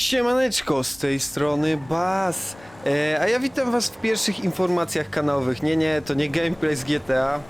Siemaneczko, z tej strony Bas, e, a ja witam was w pierwszych informacjach kanałowych. Nie, nie, to nie gameplay z GTA.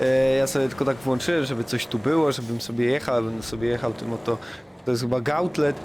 E, ja sobie tylko tak włączyłem, żeby coś tu było, żebym sobie jechał, będę sobie jechał tym oto, to jest chyba Gauntlet.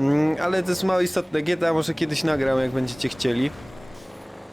Mm, ale to jest mało istotne, GTA może kiedyś nagram, jak będziecie chcieli.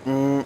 Mm,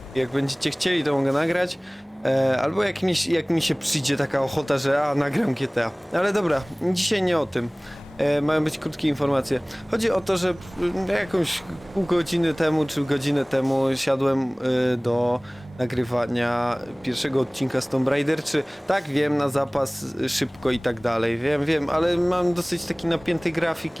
jak będziecie chcieli, to mogę nagrać. E, albo jak mi, jak mi się przyjdzie taka ochota, że a, nagram GTA. Ale dobra, dzisiaj nie o tym. E, mają być krótkie informacje. Chodzi o to, że mm, jakąś pół godziny temu czy godzinę temu siadłem y, do nagrywania pierwszego odcinka z Tomb Raider, tak wiem, na zapas y, szybko i tak dalej, wiem, wiem, ale mam dosyć taki napięty grafik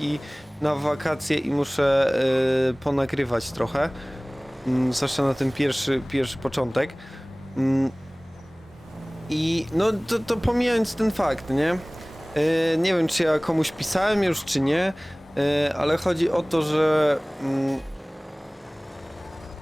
i na wakacje i muszę y, ponagrywać trochę, mm, zwłaszcza na ten pierwszy, pierwszy początek. Mm, I no to, to pomijając ten fakt, nie? E, nie wiem, czy ja komuś pisałem już, czy nie, e, ale chodzi o to, że. Mm,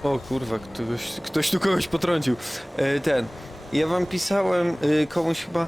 o kurwa, ktoś, ktoś tu kogoś potrącił. E, ten. Ja wam pisałem komuś chyba.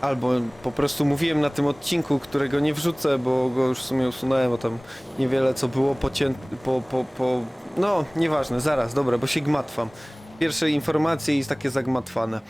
Albo po prostu mówiłem na tym odcinku, którego nie wrzucę, bo go już w sumie usunąłem, bo tam niewiele co było pocięte. Po, po, po. No, nieważne, zaraz, dobra, bo się gmatwam. Pierwsze informacje jest takie zagmatwane.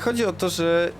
Chodzi o to, że.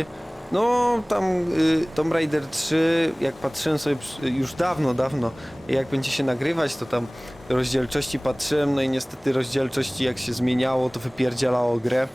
e, no, tam y, Tomb Raider 3, jak patrzyłem sobie przy- już dawno, dawno, jak będzie się nagrywać, to tam rozdzielczości patrzyłem, no i niestety rozdzielczości jak się zmieniało, to wypierdzielało grę.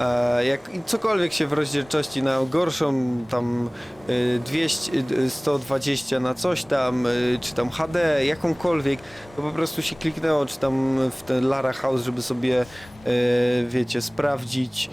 E, jak i cokolwiek się w rozdzielczości na gorszą, tam y, 200, y, 120 na coś tam, y, czy tam HD, jakąkolwiek, to po prostu się kliknęło, czy tam w ten Lara House, żeby sobie, y, wiecie, sprawdzić,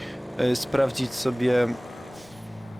y, sprawdzić sobie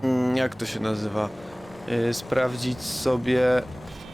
Mm, jak to się nazywa? Yy, sprawdzić sobie.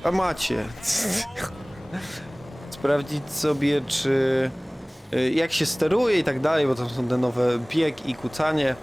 A macie. sprawdzić sobie, czy. yy, jak się steruje i tak dalej, bo tam są te nowe bieg i kucanie.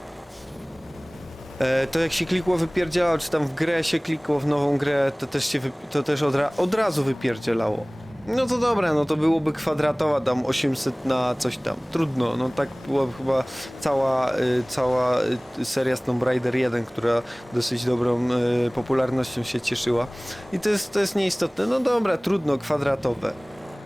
E, to jak się klikło wypierdzielało, czy tam w grę się klikło w nową grę, to też się to też od, ra, od razu wypierdzielało. No to dobra, no to byłoby kwadratowa tam 800 na coś tam. Trudno, no tak byłaby chyba cała, y, cała y, seria Tomb Raider 1, która dosyć dobrą y, popularnością się cieszyła. I to jest, to jest nieistotne. No dobra, trudno, kwadratowe.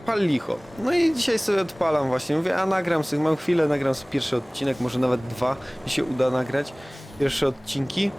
Pal licho. No i dzisiaj sobie odpalam właśnie. Mówię, a nagram sobie, mam chwilę, nagram sobie pierwszy odcinek, może nawet dwa mi się uda nagrać. Pierwsze odcinki.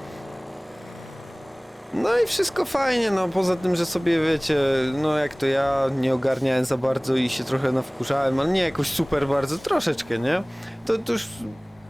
No i wszystko fajnie, no poza tym, że sobie wiecie, no jak to ja nie ogarniałem za bardzo i się trochę nawkurzałem, ale nie jakoś super bardzo, troszeczkę, nie? To, to już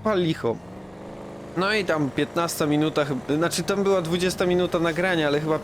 pal licho. No i tam 15 minuta, znaczy tam była 20 minuta nagrania, ale chyba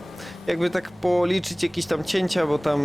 jakby tak policzyć jakieś tam cięcia, bo tam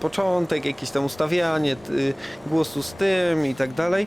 początek, jakieś tam ustawianie y, głosu z tym i tak dalej,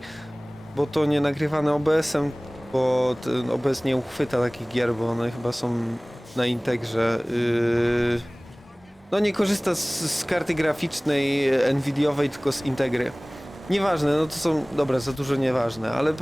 bo to nie nagrywane OBS-em, bo OBS nie uchwyta takich gier, bo one chyba są na Integrze. Yy... No nie korzysta z, z karty graficznej Nvidiowej, tylko z Integry. Nieważne, no to są, dobra, za dużo nieważne, ale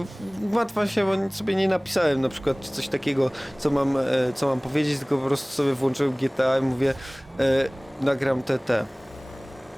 łatwo się, bo sobie nie napisałem na przykład czy coś takiego, co mam, e, co mam powiedzieć, tylko po prostu sobie włączyłem GTA i mówię, e, nagram te.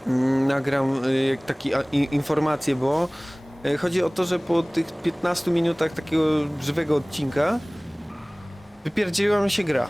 Mm, Nagram e, jak taki a, i, informacje było. E, Chodzi o to, że po tych 15 minutach takiego żywego odcinka wypierdzieliła mi się gra.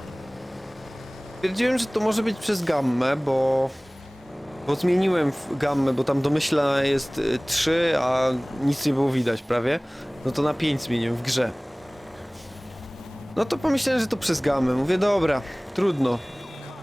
Stwierdziłem, że to może być przez gammę, bo... Bo zmieniłem gammę, bo tam domyślna jest y, 3, a nic nie było widać prawie. No to na 5 zmieniłem w grze. No to pomyślałem, że to przez gammę. Mówię, dobra, trudno.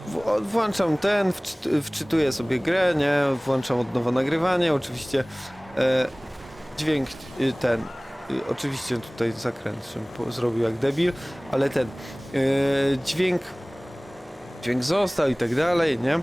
W- Włączam ten, wczyt- wczytuję sobie grę, nie? Włączam od nowa nagrywanie, oczywiście e, dźwięk y, ten. y, Oczywiście tutaj zakręt zrobił jak debil, ale ten e, dźwięk dźwięk został i tak dalej, nie?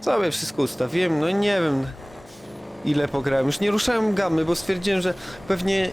Sobie wszystko ustawiłem, no i nie wiem ile pograłem. Już nie ruszałem gamy, bo stwierdziłem, że pewnie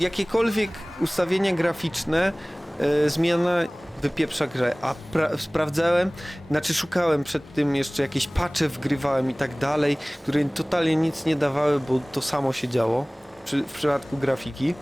jakiekolwiek ustawienia graficzne e, zmiana wypieprza grę, a pra- sprawdzałem, znaczy szukałem przed tym jeszcze jakieś patche wgrywałem i tak dalej, które totalnie nic nie dawały, bo to samo się działo przy, w przypadku grafiki.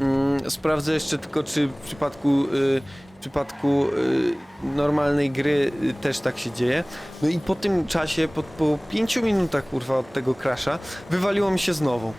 Mm, sprawdzę jeszcze tylko, czy w przypadku y, w przypadku y, normalnej gry y, też tak się dzieje. No i po tym czasie, po, po 5 minutach kurwa od tego crasha, wywaliło mi się znowu.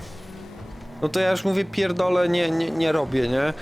No to ja już mówię pierdolę, nie, nie, nie robię, nie? E,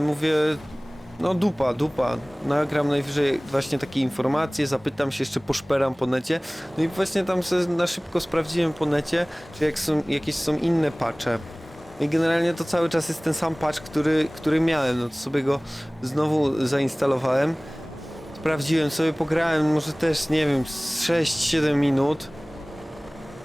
mówię, no dupa, dupa. Nagram najwyżej właśnie takie informacje, zapytam się, jeszcze poszperam po necie. No i właśnie tam sobie na szybko sprawdziłem po necie, czy jak są, jakieś są inne patche. I generalnie to cały czas jest ten sam patch, który, który miałem, no to sobie go znowu zainstalowałem. Sprawdziłem sobie, pograłem może też, nie wiem, z 6-7 minut.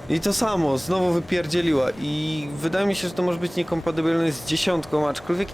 I to samo, znowu wypierdzieliła i wydaje mi się, że to może być niekompatybilne z dziesiątką, aczkolwiek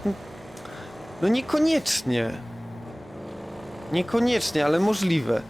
no niekoniecznie. Niekoniecznie, ale możliwe.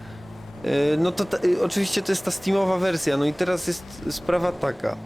Yy, No to ta, y, oczywiście to jest ta Steamowa wersja, no i teraz jest sprawa taka.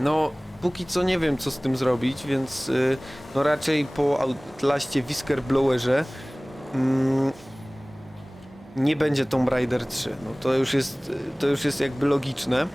No, póki co nie wiem co z tym zrobić, więc yy, no raczej po Outlaście Whiskerblowerze mm, nie będzie Tomb Raider 3. No to już jest, to już jest jakby logiczne.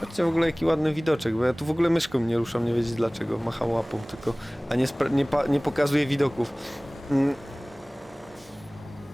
Patrzcie w ogóle jaki ładny widoczek, bo ja tu w ogóle myszką nie ruszam, nie wiedzieć dlaczego, macham łapą tylko, a nie, nie, nie pokazuję widoków. Mm.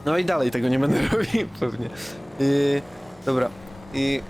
No i dalej tego nie będę robił pewnie. Yy, dobra. Yy,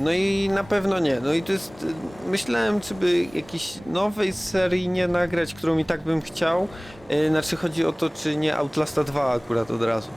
no i na pewno nie. No i to jest. Myślałem, czy by jakiejś nowej serii nie nagrać, którą i tak bym chciał. Yy, znaczy chodzi o to, czy nie Outlasta 2 akurat od razu.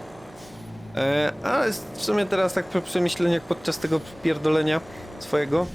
Ale w sumie teraz tak po przemyśleniach podczas tego pierdolenia swojego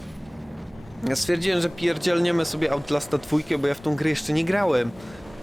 ja stwierdziłem, że pierdzielniemy sobie Outlasta 2, bo ja w tą grę jeszcze nie grałem.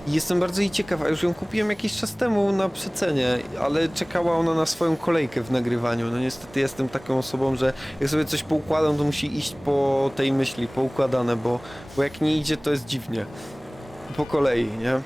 Jestem bardzo jej ciekaw, a już ją kupiłem jakiś czas temu na przecenie, ale czekała ona na swoją kolejkę w nagrywaniu. No niestety jestem taką osobą, że jak sobie coś poukładam, to musi iść po tej myśli, poukładane, bo, bo jak nie idzie, to jest dziwnie. Po kolei, nie?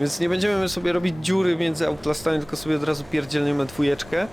Więc nie będziemy sobie robić dziury między Outlastami, tylko sobie od razu pierdzielniemy dwójeczkę.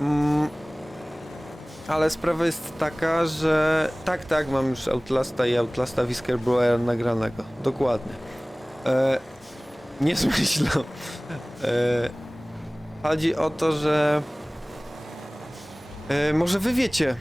Mm, ale sprawa jest taka, że tak, tak, mam już Outlasta i Outlasta Whiskerblower nagranego. Dokładnie. E, nie. E, chodzi o to, że e, może wy wiecie,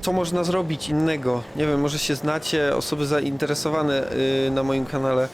co można zrobić innego. Nie wiem, może się znacie, osoby zainteresowane y, na moim kanale.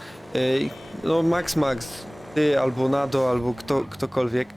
No Max Max, ty albo Nado, albo kto, ktokolwiek,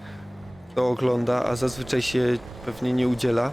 kto ogląda, a zazwyczaj się pewnie nie udziela.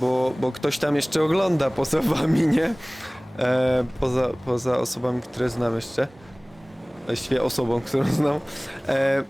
Bo, bo ktoś tam jeszcze ogląda poza wami, nie? E, poza, poza osobami, które znam jeszcze. Właściwie osobą, którą znam. E,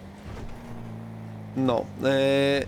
no. E,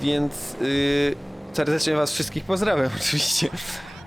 więc y, serdecznie was wszystkich pozdrawiam oczywiście.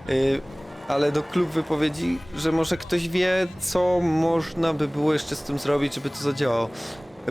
Y, ale do klub wypowiedzi, że może ktoś wie, co można by było jeszcze z tym zrobić, żeby to zadziałało.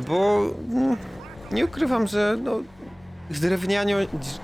Bo mm, nie ukrywam, że no, drewnianio,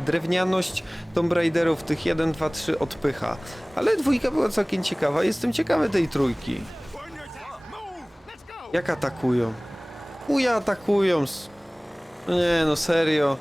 drewnianość Tomb Raiderów tych 1, 2, 3 odpycha. Ale dwójka była całkiem ciekawa. Jestem ciekawy tej trójki. Jak atakują? Uja atakują. nie, no serio.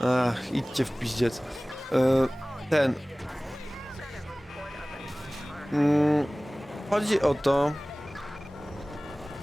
Ach, idźcie w piździec. E, ten. Mm, chodzi o to.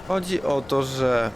Chodzi o to, że.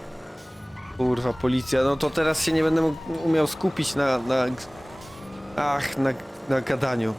Kurwa, policja. No to teraz się nie będę mógł, umiał skupić na. na ach, na, na gadaniu.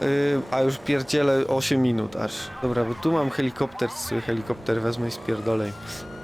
Yy, a już pierdzielę 8 minut aż. Dobra, bo tu mam helikopter, swój helikopter wezmę i spierdolej.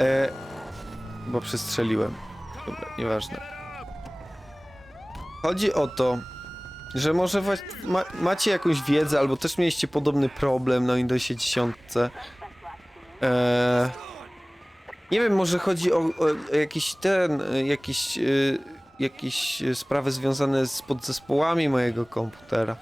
E, bo przestrzeliłem. Dobra, nieważne. Chodzi o to, że może właśnie ma, macie jakąś wiedzę, albo też mieliście podobny problem na Windowsie 10. Eee, nie wiem, może chodzi o, o jakiś ten, e, jakiś, e, jakieś e, sprawy związane z podzespołami mojego komputera.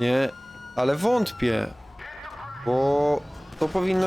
Nie, ale wątpię, bo to powinno...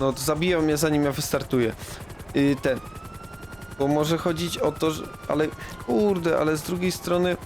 No, to zabiją mnie zanim ja wystartuję. Y, ten, bo może chodzić o to, że... Ale kurde, ale z drugiej strony...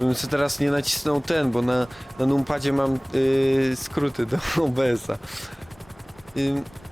Bym sobie teraz nie nacisnął ten, bo na, na numpadzie mam yy, skróty do OBS-a.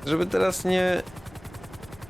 Żeby teraz nie...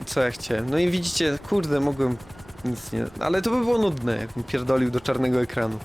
Co ja chciałem? No i widzicie, kurde, mogłem nic nie... Ale to by było nudne, jakbym pierdolił do czarnego ekranu.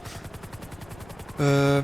Eee...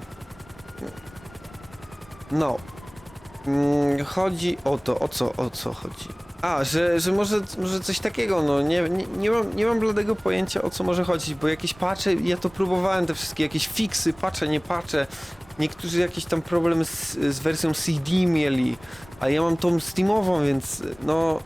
No. Mm, chodzi o to, o co, o co chodzi? A, że, że może, może coś takiego, no nie, nie, nie, mam, nie mam bladego pojęcia o co może chodzić, bo jakieś patche, ja to próbowałem, te wszystkie jakieś fixy, patche, nie patche. Niektórzy jakieś tam problemy z, z wersją CD mieli, a ja mam tą Steamową, więc no...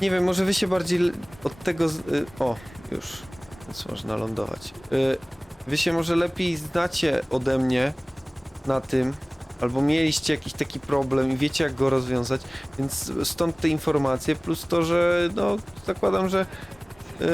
Nie wiem, może wy się bardziej od tego... Z, y, o, już, więc można lądować. Y, wy się może lepiej znacie ode mnie na tym, albo mieliście jakiś taki problem i wiecie jak go rozwiązać, więc stąd te informacje, plus to, że no zakładam, że y,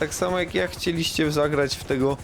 tak samo jak ja chcieliście zagrać w tego,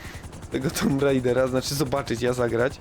tego Tomb Raidera, znaczy zobaczyć ja zagrać,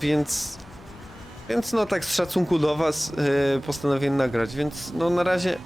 więc więc no tak z szacunku do was y, postanowiłem nagrać, więc no na razie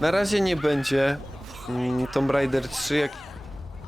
na razie nie będzie mm, Tomb Raider 3 jak,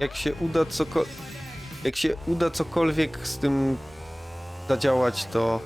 jak się uda coko jak się uda cokolwiek z tym zadziałać to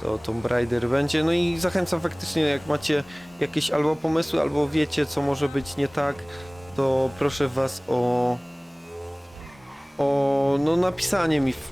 to Tomb Raider będzie. No i zachęcam faktycznie jak macie jakieś albo pomysły albo wiecie co może być nie tak to proszę was o o no napisanie mi w,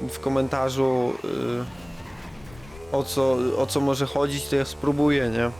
w komentarzu y, o co o co może chodzić to ja spróbuję nie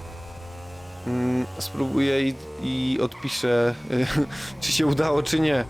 Mm, spróbuję i, i odpiszę, y, czy się udało, czy nie.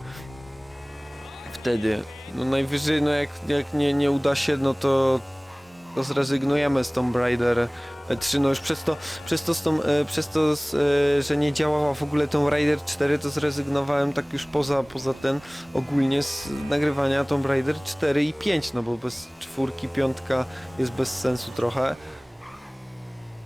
Wtedy. No najwyżej, no jak, jak nie, nie uda się, no to, to zrezygnujemy z Tomb Raider 3. No już przez to, przez to, z e, przez to z, e, że nie działała w ogóle Tomb Raider 4, to zrezygnowałem tak już poza, poza ten ogólnie z nagrywania Tomb Raider 4 i 5, no bo bez czwórki, piątka jest bez sensu trochę.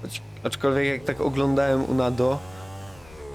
Acz- Aczkolwiek jak tak oglądałem Unado,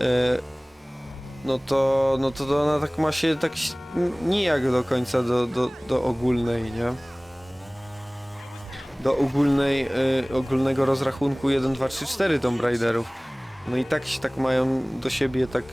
e, no to, no to ona tak ma się tak nijak do końca do, do, do ogólnej, nie? Do ogólnej, e, ogólnego rozrachunku 1, 2, 3, 4 Tomb Raiderów. No i tak się tak mają do siebie tak,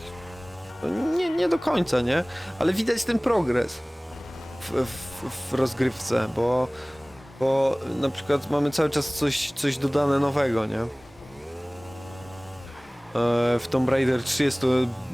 no nie, nie do końca, nie? Ale widać ten progres w, w, w rozgrywce, bo, bo na przykład mamy cały czas coś, coś dodane nowego, nie? E, w Tomb Raider 3 jest to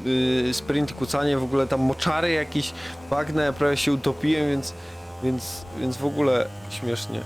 y, sprint, kucanie, w ogóle tam moczary jakieś, bagna, ja prawie się utopiłem, więc, więc, więc w ogóle śmiesznie.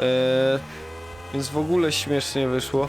E, więc w ogóle śmiesznie wyszło,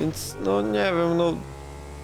więc no nie wiem, no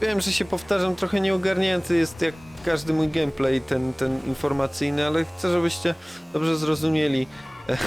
wiem, że się powtarzam, trochę nieogarnięty jest jak każdy mój gameplay, ten, ten informacyjny, ale chcę, żebyście dobrze zrozumieli. E,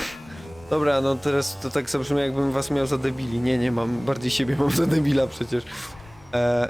Dobra, no teraz to tak zabrzmi, jakbym was miał za debili. Nie, nie mam, bardziej siebie mam za debila przecież. E,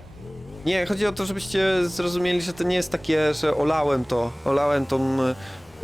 nie, chodzi o to, żebyście zrozumieli, że to nie jest takie, że olałem to, olałem tą,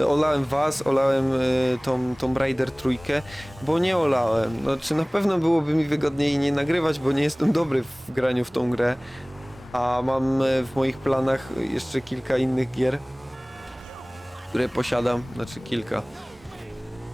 olałem was, olałem e, tą, tą Raider trójkę, bo nie olałem. Znaczy na pewno byłoby mi wygodniej nie nagrywać, bo nie jestem dobry w graniu w tą grę, a mam e, w moich planach jeszcze kilka innych gier, które posiadam, znaczy kilka.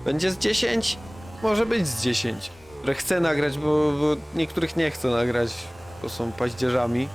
Będzie z 10? Może być z 10. Które chcę nagrać, bo, bo niektórych nie chcę nagrać, bo są paździerzami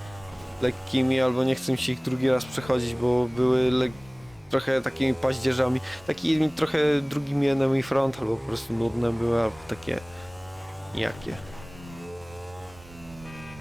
lekkimi, albo nie chcę mi się ich drugi raz przechodzić, bo były le- trochę takimi paździerzami, takimi trochę drugimi enemy front, albo po prostu nudne były, albo takie jakie.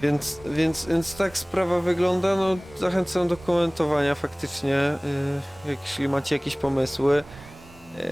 Więc, więc, więc tak sprawa wygląda, no zachęcam do komentowania faktycznie, yy, jeśli macie jakieś pomysły. Yy,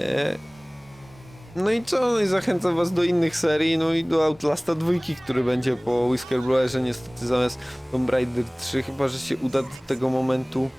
no i co? No i zachęcam was do innych serii, no i do Outlasta 2, który będzie po Whiskerblowerze niestety zamiast Tomb Raider 3, chyba że się uda do tego momentu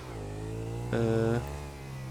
e,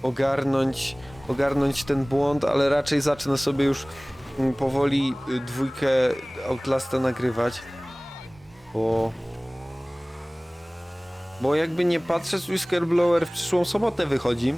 ogarnąć, ogarnąć ten błąd, ale raczej zacznę sobie już mm, powoli y, dwójkę Outlasta nagrywać, bo bo jakby nie patrzeć, Whiskerblower w przyszłą sobotę wychodzi.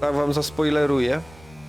Tak wam zaspoileruję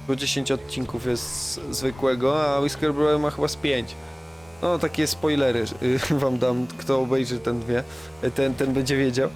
bo 10 odcinków jest zwykłego, a Whiskerblower ma chyba z 5. No, takie spoilery y, wam dam, kto obejrzy ten wie, ten, ten będzie wiedział.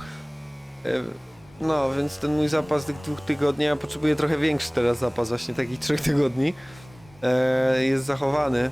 No, więc ten mój zapas tych dwóch tygodni, ja potrzebuję trochę większy teraz zapas, właśnie takich trzech tygodni, e, jest zachowany.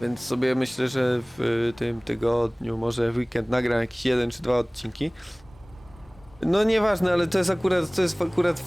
Więc sobie myślę, że w tym tygodniu, może w weekend nagram jakieś jeden czy dwa odcinki. No nieważne, ale to jest akurat, to jest akurat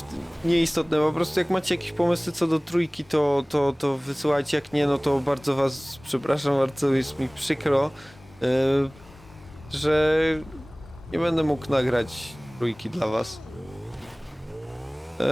nieistotne, po prostu jak macie jakieś pomysły co do trójki, to, to, to wysyłajcie, jak nie, no to bardzo was przepraszam, bardzo jest mi przykro, yy, że nie będę mógł nagrać trójki dla was. Yy,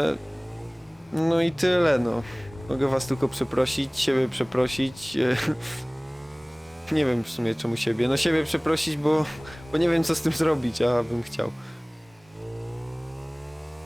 no i tyle, no. Mogę was tylko przeprosić, siebie przeprosić. Yy, nie wiem w sumie czemu siebie, no siebie przeprosić, bo, bo nie wiem co z tym zrobić, a bym chciał.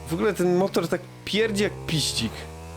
W ogóle ten motor tak pierdzi jak piździk,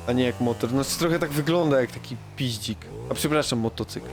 a nie jak motor. Znaczy trochę tak wygląda jak taki piździk. A przepraszam, motocykl.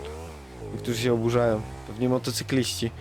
Niektórzy się oburzają. Pewnie motocykliści.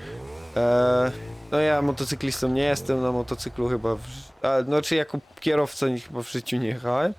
Eee, No ja motocyklistą nie jestem, na motocyklu chyba, w, a, znaczy jako kierowca nie- chyba w życiu nie jechałem.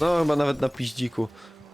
No chyba nawet na piździku.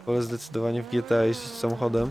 Wolę zdecydowanie w GTA jeździć samochodem.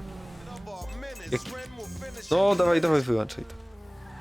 Jak... No dawaj, dawaj wyłączaj to.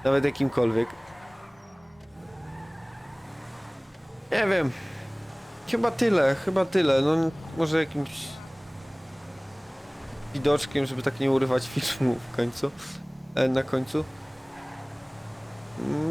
Nawet jakimkolwiek. Nie wiem. Chyba tyle, chyba tyle. No może jakimś widoczkiem, żeby tak nie urywać filmu w końcu. E, na końcu.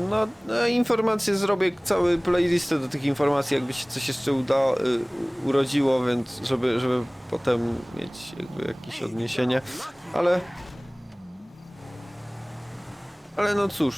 No, no informacje zrobię, cały playlistę do tych informacji, jakby się coś jeszcze uda, y, urodziło, więc żeby, żeby potem mieć jakby jakieś odniesienie, ale... Ale no cóż.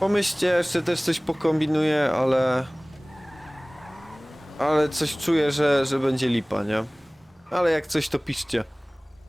Pomyślcie, jeszcze też coś pokombinuję, ale... Ale coś czuję, że, że będzie lipa, nie? Ale jak coś to piszcie.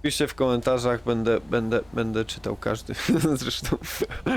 Piszcie w komentarzach, będę, będę, będę czytał każdy. Zresztą,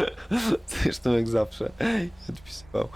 zresztą jak zawsze. Odpisywał.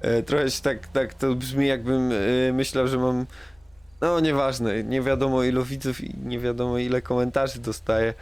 E, trochę się tak, tak to brzmi jakbym e, myślał, że mam no nieważne, nie wiadomo ilu widzów i nie wiadomo ile komentarzy dostaję.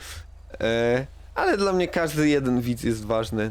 E, ale dla mnie każdy jeden widz jest ważny.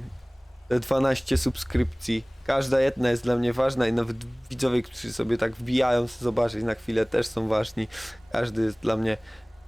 Te 12 subskrypcji, każda jedna jest dla mnie ważna i nawet widzowie, którzy sobie tak wbijają zobaczyć na chwilę też są ważni. Każdy jest dla mnie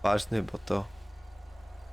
ważny, bo to.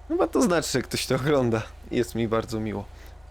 Chyba to znaczy, że ktoś to ogląda. Jest mi bardzo miło,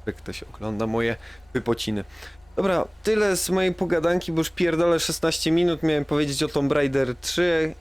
że ktoś ogląda moje wypociny. Dobra, tyle z mojej pogadanki, bo już pierdolę 16 minut. Miałem powiedzieć o Tomb Raider 3,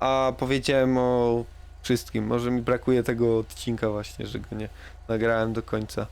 a powiedziałem o wszystkim. Może mi brakuje tego odcinka właśnie, że go nie nagrałem do końca.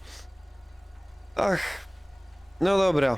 Ach, no dobra.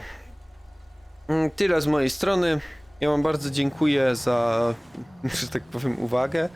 Mm, Tyle z mojej strony. Ja wam bardzo dziękuję za, że tak powiem, uwagę,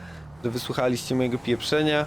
że wysłuchaliście mojego pieprzenia.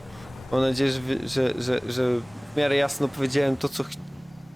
Mam nadzieję, że, że, że, że w miarę jasno powiedziałem to, co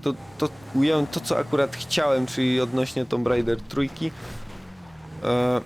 to, to ująłem to, co akurat chciałem, czyli odnośnie Tomb Raider trójki. E,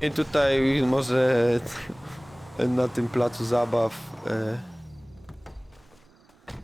I tutaj może na tym placu zabaw. E,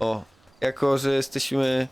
o, jako że jesteśmy.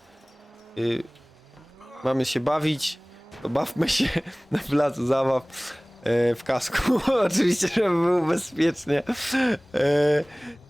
Y, mamy się bawić, to bawmy się na placu zabaw w kasku. Oczywiście, żeby było bezpiecznie. E,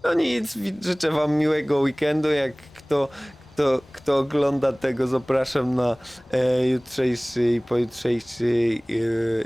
no nic, życzę wam miłego weekendu. Jak kto, kto, kto ogląda tego, zapraszam na e, jutrzejszy i pojutrzejszy e,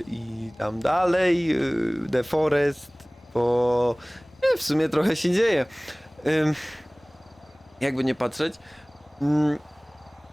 i tam dalej. E, The Forest, bo e, w sumie trochę się dzieje. Jakby nie patrzeć. Mm,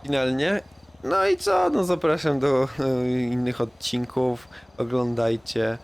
finalnie. No i co? No zapraszam do e, innych odcinków. Oglądajcie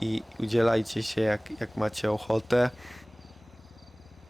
i udzielajcie się jak, jak macie ochotę.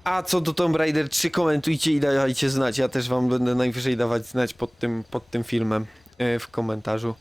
A co do Tomb Raider 3 komentujcie i dajcie znać. Ja też wam będę najwyżej dawać znać pod tym, pod tym filmem e, w komentarzu.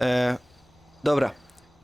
E, dobra.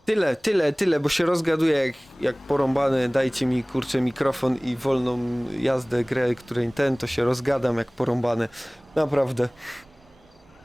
Tyle, tyle, tyle, bo się rozgaduję jak, jak porąbany. Dajcie mi kurczę mikrofon i wolną jazdę grę, której ten, to się rozgadam jak porąbany. Naprawdę.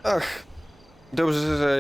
Ach. Dobrze, że...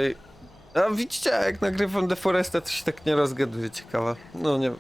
A widzicie, jak nagrywam The Foresta, to się tak nie rozgaduje. Ciekawa. No nie...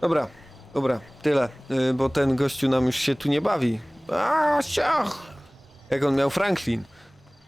Dobra, dobra, tyle. y, bo ten gościu nam już się tu nie bawi. A, siach! Jak on miał Franklin.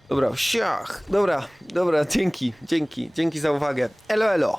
Dobra, siach. Dobra, dobra, dzięki, dzięki, dzięki za uwagę. Elo, elo.